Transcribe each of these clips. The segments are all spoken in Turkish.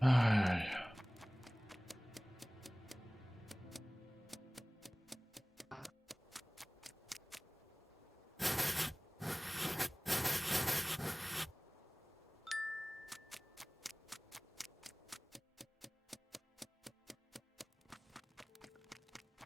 Ay.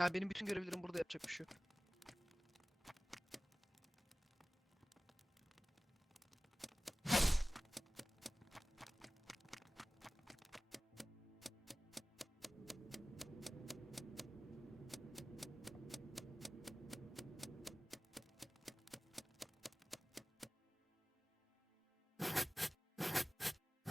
Ya benim bütün görevlerim burada yapacak bir şey yok.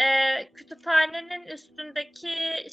Ee, kütüphanenin üstündeki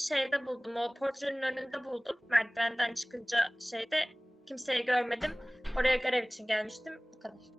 şeyde buldum. O portrenin önünde buldum. Merdivenden çıkınca şeyde kimseyi görmedim. Oraya görev için gelmiştim. Bu kadar.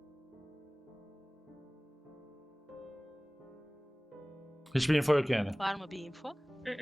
Hiçbir info yok yani. Var mı bir info? Hı hı.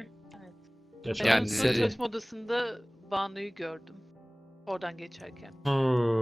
Geç Ben abi. yani- Seri. çalışma odasında Banu'yu gördüm. Oradan geçerken.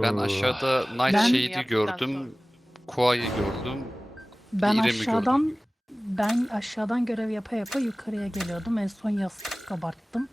Ben aşağıda Night Ben- Shade'i Yaptıktan gördüm. Kua'yı gördüm. Ben İrem'i aşağıdan ben aşağıdan görev yapa yapa yukarıya geliyordum. En son yastık kabarttım.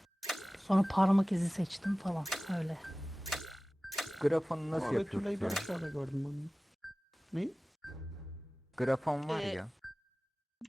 Sonra parmak izi seçtim falan öyle. Grafonu nasıl Tülay'ı ben aşağıda gördüm ben. Ne? Grafon var Ee, ya.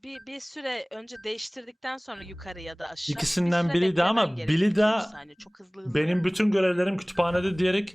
Bir, bir süre önce değiştirdikten sonra yukarı ya da aşağı. bir İkisinden süre biriydi ama beklemen gerekiyor, biri de saniye. Çok hızlı hızlı. Benim bütün görevlerim kütüphanede diyerek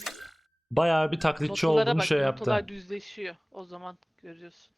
bayağı bir taklitçi Notalara olduğunu bak, şey yaptı. notalar düzleşiyor. O zaman görüyorsun.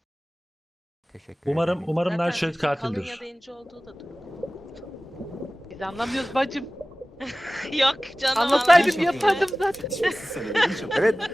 Teşekkür Umarım ederim. umarım Zaten sesin kalın katildir. ya da ince olduğu da. Biz anlamıyoruz bacım. Yok canım. Anlasaydım yapardım zaten. Evet.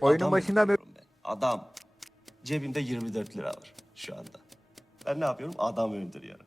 Oyunun Adam- başında böyle Adam cebinde 24 lira var şu anda. Ben ne yapıyorum? Adam öldürüyorum.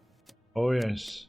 Oh yes.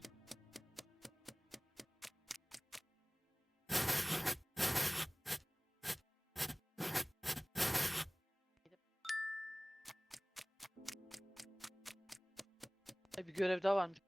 Bir görev daha varmış.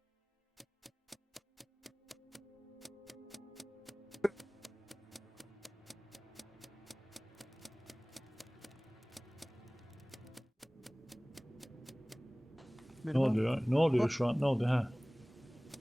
Ne oluyor? Ne oluyor şu an? Ne oluyor? Ha.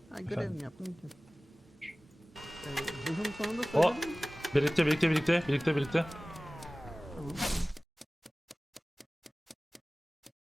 Ha görevimi yaptım. bitti. Ee, Zırhın sonunda O söyledim. birlikte birlikte birlikte birlikte birlikte. Tamam.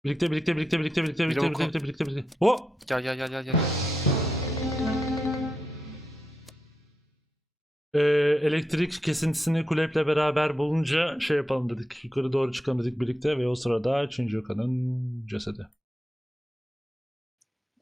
Birlikte birlikte birlikte birlikte birlikte birlikte oku. birlikte birlikte birlikte. O Gel gel gel gel gel. Ee, elektrik kesintisini kuleple beraber bulunca şey yapalım dedik. Yukarı doğru çıkalım dedik birlikte ve o sırada Shinjuku'nun cesedi.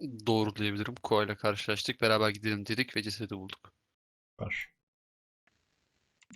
Doğru diyebilirim. Kua ile karşılaştık. Beraber gidelim dedik ve cesedi bulduk. Var.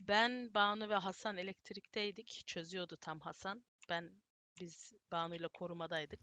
Ben Banu ve Hasan elektrikteydik. Çözüyordu tam Hasan. Ben biz Banu'yla korumadaydık.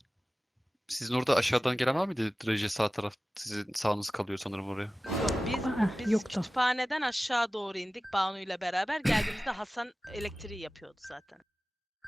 Sizin orada aşağıdan gelen var mıydı? Sağ taraf. Sizin sağınız kalıyor sanırım oraya. Yok biz Aa, biz yoktu. kütüphaneden aşağı doğru indik Banu'yla beraber. Geldiğimizde Hasan elektriği yapıyordu zaten.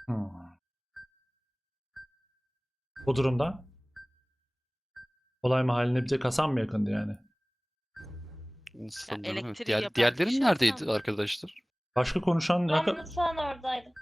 Hmm. Bu durumda olay mahalline bir tek Hasan mı yakındı yani? Sanırım evet. elektriği Diğer, yapan diğerleri kişi neredeydi Hasan. arkadaşlar? Başka konuşan Ben yaka- mutfağın oradaydım.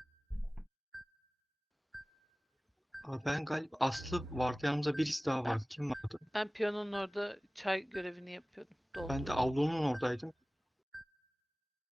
Ben galiba Aslı vardı yanımızda birisi daha vardı. Kim vardı? Ben piyanonun orada çay görevini yapıyordum. Ben de avlunun oradaydım.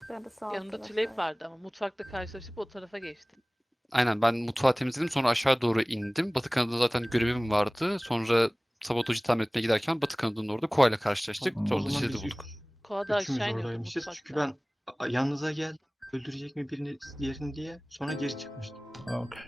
Ben de sağ Yanımda Tüleyp vardı ama mutfakta karşılaşıp o tarafa geçtim. Aynen ben mutfağı temizledim sonra aşağı doğru indim. Batı kanadında zaten görevim vardı. Sonra sabotajı tamir etmeye giderken Batı kanadının orada Kua ile karşılaştık. Sonra O da zaman cesedi biz bulduk. Koa da üçümüz aşağı iniyordu oradaymışız. mutfakta. Çünkü ben a- yanınıza gel öldürecek mi birini diğerini diye sonra geri çıkmıştım. Okey.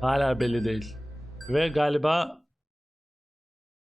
Hala belli değil. Ve galiba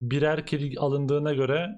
birer kill alındığına göre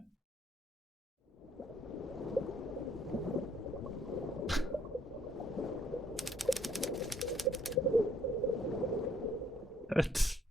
Evet.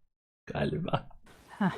Galiba. Heh.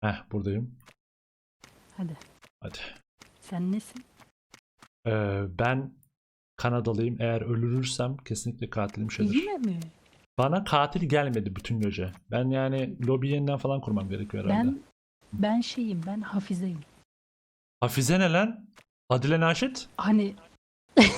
Heh buradayım. Hadi. Hadi. Sen nesin? Ee, ben Kanadalıyım. Eğer ölürürsem kesinlikle katilim şeydir. Yine mi? Bana katil gelmedi bütün gece. Ben yani lobi yeniden falan kurmam gerekiyor herhalde. Ben ben şeyim. Ben Hafizeyim. Hafize ne lan? Adile Naşit? Hani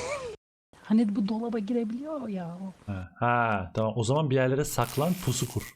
hani bu dolaba girebiliyor ya o. Ha, ha, tamam. O zaman bir yerlere saklan pusu kur.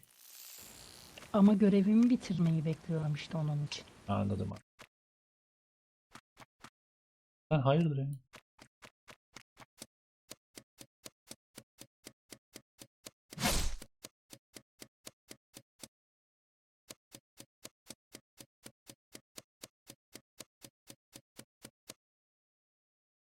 Ama görevimi bitirmeyi bekliyorum işte onun için. Anladım abi. Sen hayırdır ya?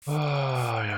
Ay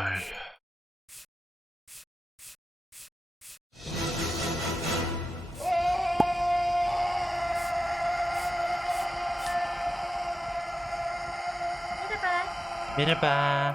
Merhaba.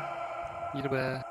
Merhaba.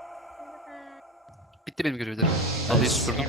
Bitti benim görevlerim. Alıyı süpürdüm.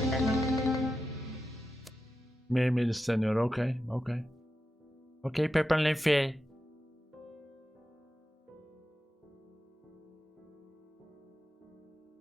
Mail isteniyor. Okey. Okey. Okey Pepper Leafy.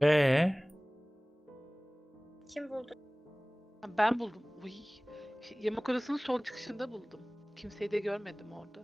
Ee, Kim buldu? Ben buldum. Uy. Yemek odasının sol çıkışında buldum. Kimseyi de görmedim orada.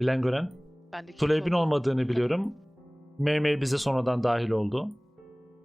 bilen gören. Ben de kimse Tuleybin olmadığını biliyorum. Maymay bize sonradan dahil oldu.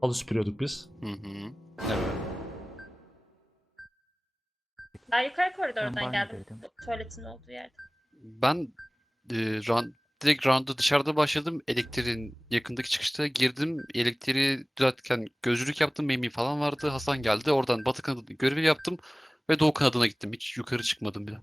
Halı süpürüyorduk biz. Hı hı. Evet. Ben yukarı koridordan Ben geldim. banyodaydım. Tuvaletin olduğu yerde. Ben e, run, direkt round'a dışarıda başladım. Elektriğin yakındaki çıkışta girdim. Elektriği düzeltirken gözcülük yaptım. Memi falan vardı. Hasan geldi. Oradan batı kanadında görevi yaptım. Ve doğu kanadına gittim. Hiç yukarı çıkmadım bile.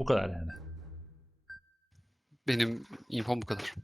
Bu kadar yani. Benim infom bu kadar.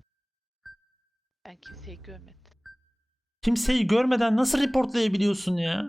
Ben kimseyi görmedim. Kimseyi görmeden nasıl reportlayabiliyorsun ya?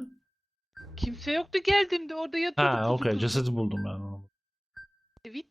Kimse yoktu geldiğimde orada yatıyordu. Ha okey cesedi buldum ben. onu. Evet.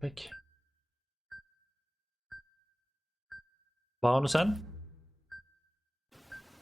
Peki. Banu sen?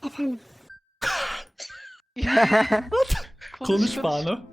Efendim. Konuş Banu.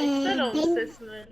Güzel olmuş sesin öyle.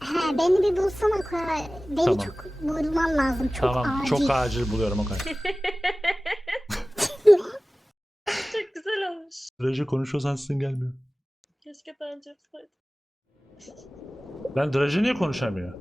Ha, beni bir bulsana Koray. Beni Tamam. çok bulman lazım. Çok tamam acil. çok acil buluyorum okay. Çok güzel olmuş. Draje konuşuyorsan sesin gelmiyor. Keşke daha önce yapsaydım. Ben Draje niye konuşamıyor?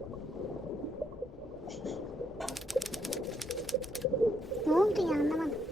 Ne oldu ya anlamadım.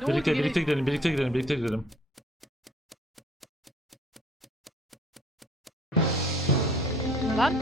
Ne Birlikte birlikte gidelim, birlikte gidelim, birlikte gidelim. Lan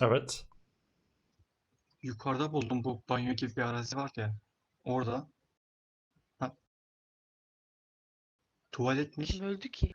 Evet. Yukarıda buldum bu banyo gibi bir arazi var ya. Orada. Ha. Tuvaletmiş. kim öldü ki?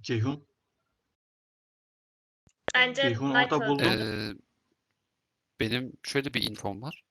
Ceyhun. Bence Ceyhun orada öldü. buldum. Ee, benim şöyle bir infom var.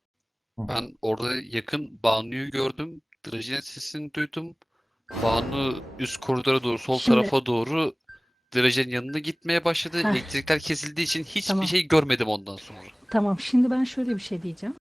Hı. Ben orada yakın Banu'yu gördüm. Draje'nin sesini duydum. Banu üst koridora doğru, sol Şimdi- tarafa doğru Draje'nin yanına gitmeye başladı. Heh. Elektrikler kesildiği için hiçbir Tamam. şey görmedim ondan sonra. Tamam şimdi ben şöyle bir şey diyeceğim.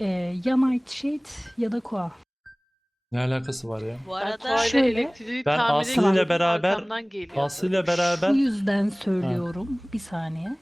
Ee, ya Nightshade ya da Koa. Ne alakası var ya? Bu Ben arada Tuğay'la Şöyle- elektriği Ben tamire Aslı ile beraber- arkamdan geliyordu. Aslı ile beraber Şu yüzden söylüyorum. Bir saniye.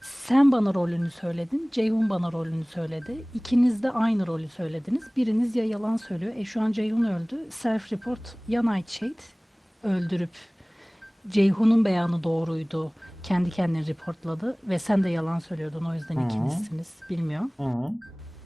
Sen bana rolünü söyledin. Ceyhun bana rolünü söyledi. İkiniz de aynı rolü söylediniz. Biriniz ya yalan söylüyor. E şu an Ceyhun öldü. Self report ya Nightshade öldürüp Ceyhun'un beyanı doğruydu. Kendi kendini reportladı ve sen de yalan söylüyordun. O yüzden Hı. ikinizsiniz. Bilmiyorum. Hı.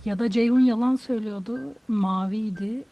Ya da Ceyhun yalan söylüyordu. Maviydi.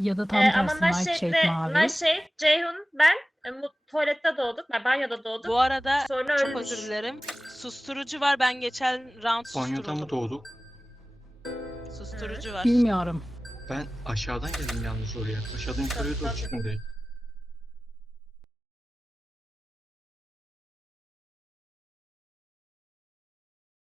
Ya da tam Ee, ama tersi Nightshade Nightshade'le mavi. Nightshade, Ceyhun, ben e, tuvalette doğduk. Ben banyoda doğduk. bu arada Sonra çok ölmüş. özür dilerim. Susturucu var. Ben geçen round Banyoda mı susturuldum. doğduk? Susturucu var. Bilmiyorum. Ben aşağıdan geldim yalnız oraya. Aşağıdan yukarıya doğru çıktım direkt.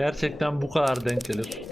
Gerçekten bu kadar denk gelir.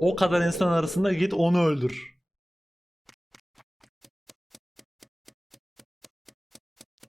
O kadar insan arasında git onu öldür.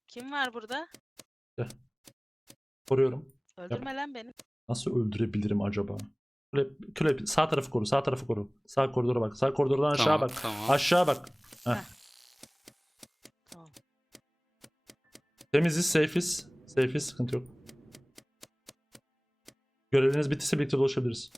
Kim var burada? Koruyorum. Öldürme lan beni. Nasıl öldürebilirim acaba? Küle, küle, sağ tarafı koru, sağ tarafı koru. Sağ koridora bak, sağ koridordan aşağı Tamam, bak. tamam. Aşağı bak. Heh. Tamam. Temiziz, safe'iz. Safe'iz, sıkıntı yok. Göreviniz bittiyse birlikte dolaşabiliriz.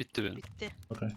Bitti benim. Bitti. Okay.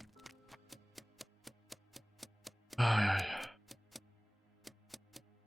Ay ay.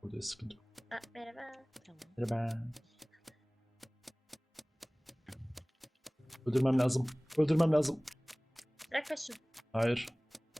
Burada sıkıntı yok. Ha, merhaba. Tamam. Merhaba. Öldürmem lazım. Öldürmem lazım. Bırak başımı. Hayır.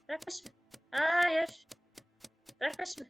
Bırak başımı. Hayır. Bırak başımı.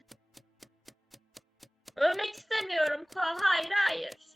Ölmek istemiyorum. Kual. Hayır hayır.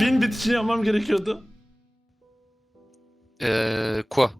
Bin bit için yapmam gerekiyordu. Ee, Kua.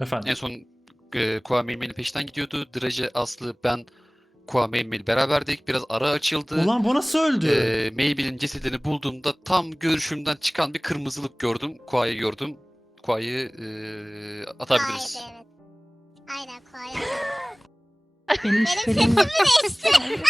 Efendim. En son e, Kua Meymel'in peşinden gidiyordu. Draje, Aslı, ben Kua Meymel beraberdik. Biraz ara açıldı. Ulan bu nasıl öldü? Ee, Mabel'in cesedini bulduğumda tam görüşümden çıkan bir kırmızılık gördüm. Kua'yı gördüm. Kua'yı e, atabiliriz. Haydi evet. Aynen kolay. Benim şüphelim var. değişti.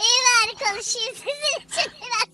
İyi bari konuşayım sizin için biraz.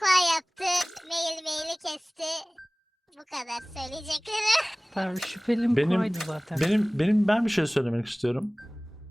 Kolay yaptı. Mail maili kesti. Bu kadar söyleyecekleri. Tamam şüphelim Benim- koydu zaten. Benim benim ben bir şey söylemek istiyorum.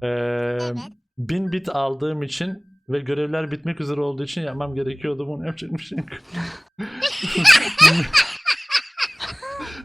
Ee, Evet. bin bit aldığım için ve görevler bitmek üzere olduğu için yapmam gerekiyordu. Bunu yapacak bir şey yok.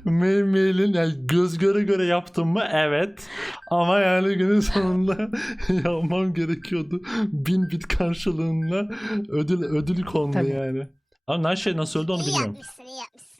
Mail mailin yani göz göre göre yaptım mı? Evet. Ama yani günün sonunda yapmam gerekiyordu. Bin bit karşılığında ödül ödül kondu Tabii. yani. Ama Naşe nasıl öldü onu iyi bilmiyorum. yapmışsın iyi yapmışsın.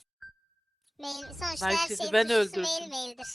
Mail, sonuçta Belki her de şeyin ben suçlusu öldürdüm. mail maildir.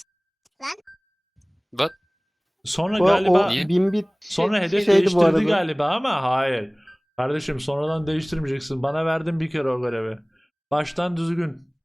But Sonra O, galiba o Niye? bin bit Sonra hedef şeydi bu değiştirdi arada. galiba ama hayır. Kardeşim sonradan değiştirmeyeceksin. Bana verdin bir kere o görevi. Baştan düzgün.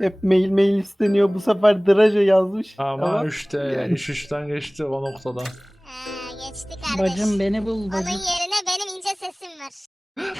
Hep mail mail isteniyor. Bu sefer Draje yazmış. Ama işte yani. iş işten geçti o noktada. Ha, geçti kardeş. Bacım beni bul Onun bacım. yerine benim ince sesim var.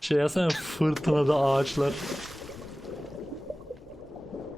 Şey yazsana fırtınada ağaçlar.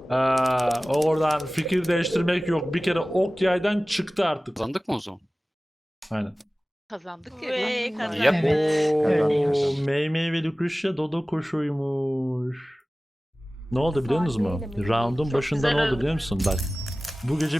Aa, oradan fikir değiştirmek yok. Bir kere ok yaydan çıktı artık. kazandık mı o zaman? Aynen. Kazandık ya. Ve kazandık. Yap. Oo, May May ve Lucretia Dodo koşuymuş. Ne oldu biliyor musunuz mu? Round'un Çok başında güzel ne oldu oldu. biliyor musun? Bak bu gece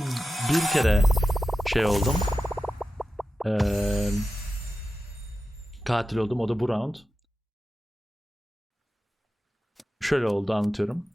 bir kere şey oldum. Ee, katil oldum. O da bu round. Şöyle oldu anlatıyorum.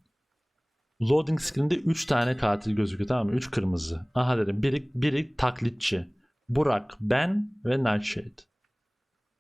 Loading screen'de 3 tane katil gözüküyor tamam mı? 3 kırmızı. Aha dedim. Biri, biri taklitçi. Burak, ben ve Nightshade.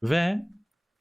Ve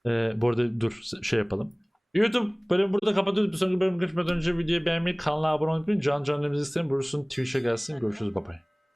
e, bu arada dur şey yapalım. YouTube bölümü burada kapatıyoruz. Bir sonraki bölüm geçmeden önce videoyu beğenmeyi, kanala abone olmayı unutmayın. Can Can Demiz'i isterim. Bursun Twitch'e gelsin. Görüşürüz. Bye bye.